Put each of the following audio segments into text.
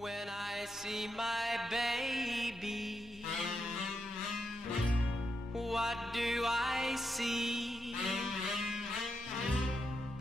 When I see my baby, what do I see?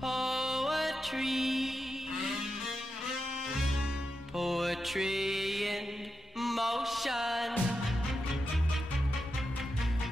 Poetry, poetry in motion.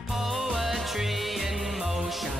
Poetry in motion.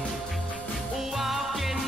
Walking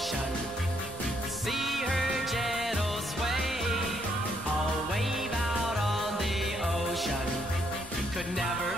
motion. See her gentle sway, all wave out on the ocean. Could never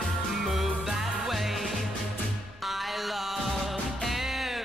move that way. I love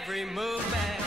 every movement.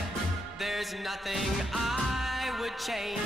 There's nothing I would change.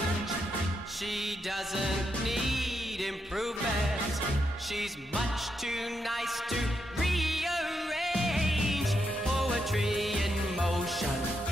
She doesn't need improvements. She's much too nice to rearrange. Poetry in motion,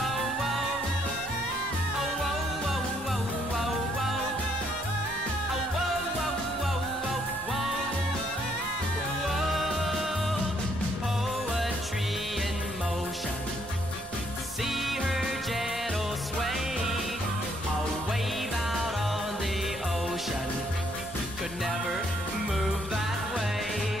Could never move that way.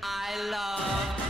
I love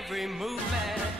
every movement.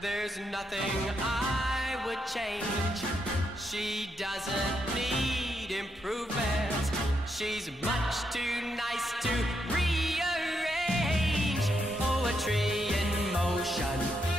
There's nothing I would change. She doesn't need improvements. She's much too nice to rearrange. Poetry in motion.